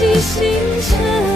起星辰。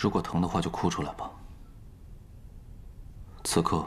如果疼的话，就哭出来吧。此刻，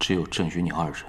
只有朕与你二人，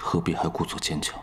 何必还故作坚强？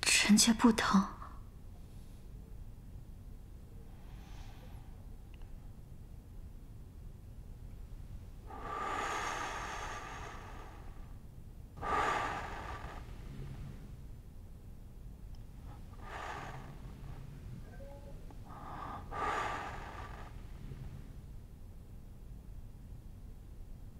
臣妾不疼。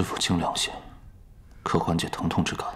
是否清凉些，可缓解疼痛之感？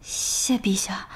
谢陛下，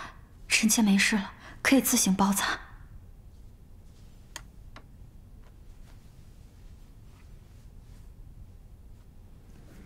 臣妾没事了，可以自行包扎。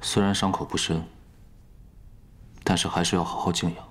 虽然伤口不深，但是还是要好好静养。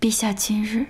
陛下今日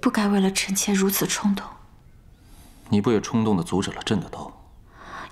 不该为了臣妾如此冲动，你不也冲动的阻止了朕的刀？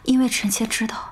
因为臣妾知道，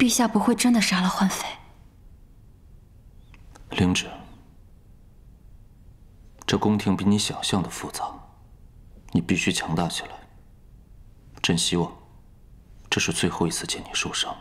陛下不会真的杀了浣妃。灵芝，这宫廷比你想象的复杂，你必须强大起来。朕希望这是最后一次见你受伤。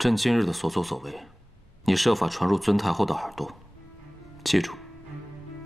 朕今日的所作所为，你设法传入尊太后的耳朵。记住，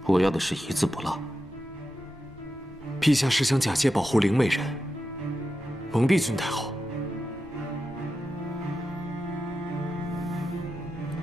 我要的是一字不落。陛下是想假借保护灵美人，蒙蔽尊太后。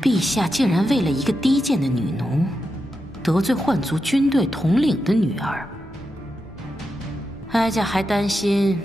陛下竟然为了一个低贱的女奴，得罪幻族军队统领的女儿。哀家还担心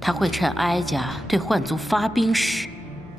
他会趁哀家对幻族发兵时，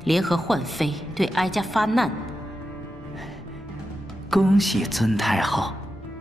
联合幻妃对哀家发难。恭喜尊太后，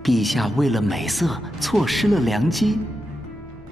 陛下为了美色错失了良机，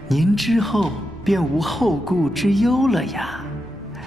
您之后便无后顾之忧了呀。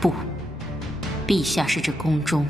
不，陛下是这宫中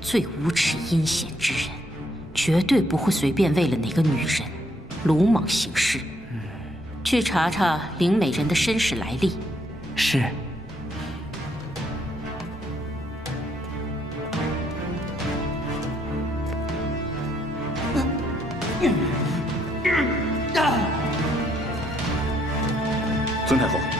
最无耻阴险之人，绝对不会随便为了哪个女人鲁莽行事。去查查林美人的身世来历。是。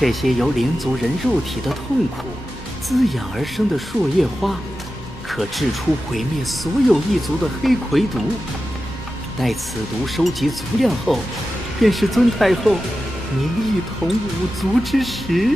这些由灵族人肉体的痛苦滋养而生的树叶花，可制出毁灭所有异族的黑葵毒。待此毒收集足量后，便是尊太后您一统五族之时。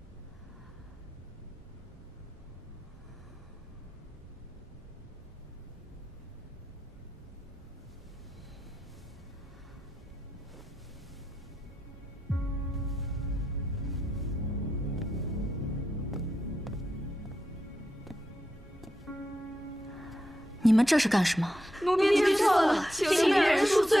你们这是干什么？奴婢知错了，请林美人恕罪。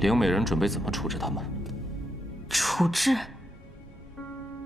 凌美人准备怎么处置他们？处置？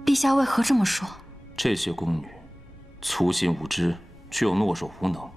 陛下为何这么说？这些宫女粗心无知，却又懦弱无能，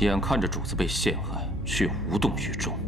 眼看着主子被陷害，却无动于衷，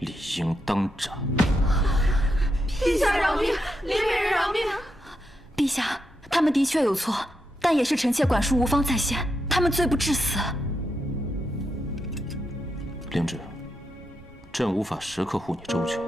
理应当斩。陛下饶命！林美人饶命！陛下，他们的确有错，但也是臣妾管束无方在先，他们罪不至死。灵芝，朕无法时刻护你周全，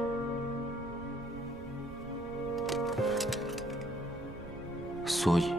所以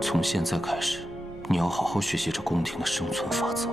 从现在开始，你要好好学习这宫廷的生存法则。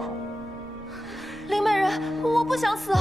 林美人，我不想死，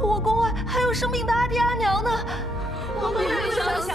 我宫外还有生病的阿爹阿娘呢，我们也不想死。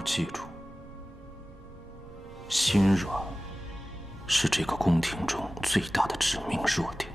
记住，心软是这个宫廷中最大的致命弱点。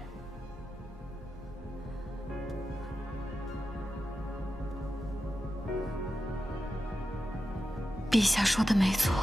陛下说的没错，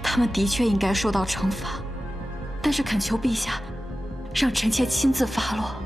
他们的确应该受到惩罚，但是恳求陛下，让臣妾亲自发落。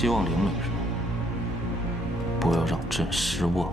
希望林美人不要让朕失望。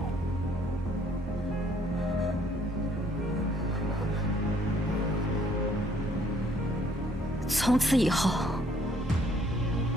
从此以后，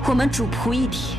我们主仆一体。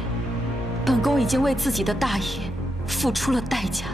本宫已经为自己的大义付出了代价，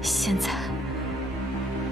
现在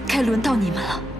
该轮到你们了。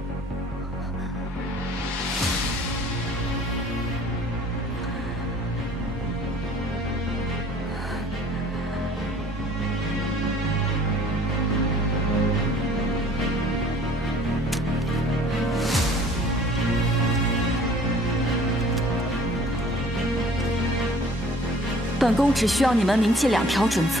本宫只需要你们铭记两条准则：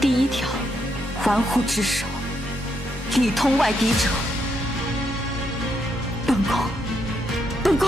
第一条，玩忽职守，里通外敌者，本宫，本宫。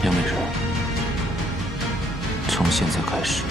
梁美人，从现在开始，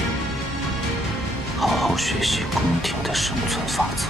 好好学习宫廷的生存法则。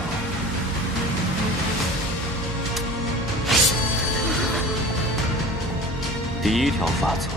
第一条法则：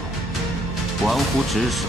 玩忽职守，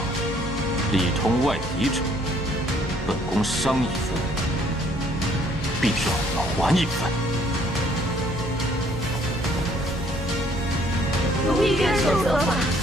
里通外敌者，本宫伤一分，必让你们还一分。奴婢愿受责罚。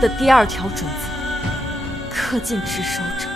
的第二条准则：恪尽职守者，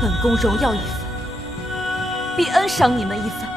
本宫荣耀一分，必恩赏你们一分。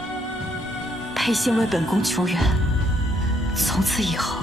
裴信为本宫求援，从此以后，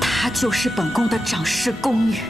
她就是本宫的掌事宫女。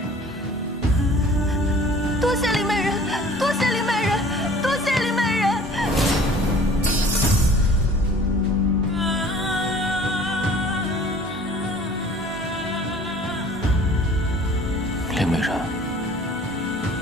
林美人，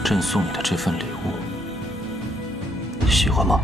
朕送你的这份礼物，喜欢吗？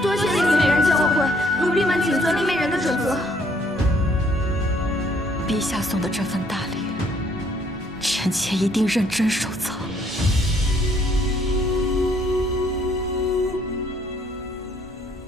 多谢林美人教诲，奴婢们谨遵林美人的准则。陛下送的这份大礼，臣妾一定认真收藏。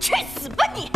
去死吧你！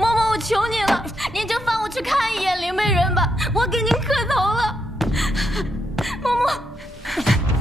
嬷嬷，我求你了，您就放我去看一眼林美人吧，我给您磕头了。嬷嬷，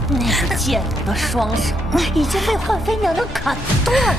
那个贱人的双手已经被幻妃娘娘砍断了，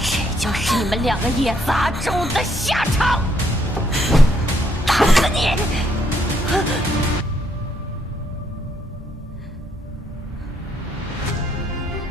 这就是你们两个野杂种的下场。打死你！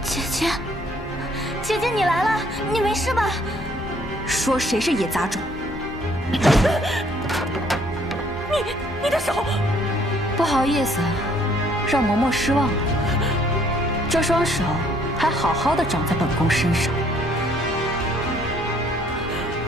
姐姐，姐姐你来了，你没事吧？说谁是野杂种？你你的手！不好意思，让嬷嬷失望了。这双手还好好的长在本宫身上。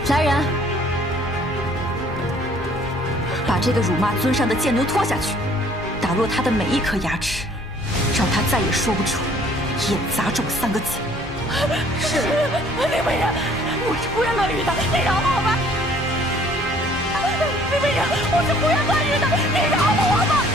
来人，把这个辱骂尊上的贱奴拖下去，打落他的每一颗牙齿，让他再也说不出“野杂种”三个字。是，林美人，我是不愿乱语的，你饶了我吧。林美人，我是不愿乱语的，你饶了我吧。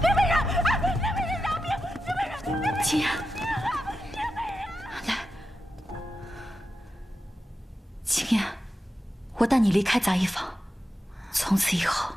林美人，林美人饶命！林美人，青言，来，青燕，我带你离开杂役房，从此以后，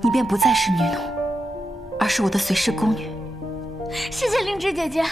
你便不再是女奴，而是我的随侍宫女。谢谢灵芝姐姐。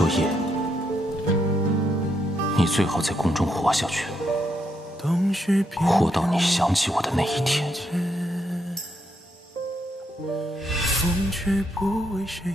朔夜，你最好在宫中活下去，活到你想起我的那一天。风却不为谁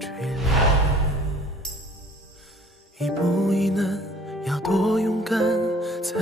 吹来，一步一难，要多勇敢才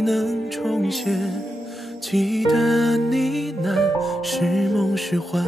能重现？记得呢喃，是梦是幻？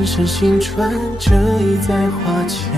蹒跚星川，这已在花前。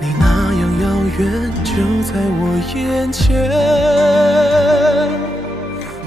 你那样遥远，就在我眼前。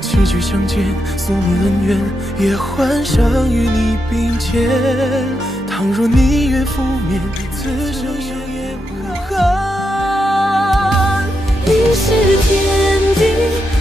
棋局相见，所有恩怨也幻想与你并肩。倘若你愿覆灭，此生永也无憾。你是天地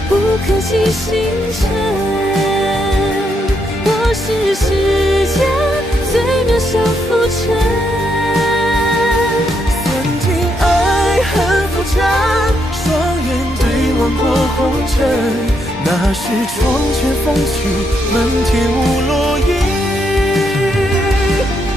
不可及星辰。我是世间最渺小浮尘，算尽爱恨浮沉，双眼对望过红尘。那时窗前风起，满天无落英，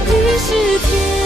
你是天。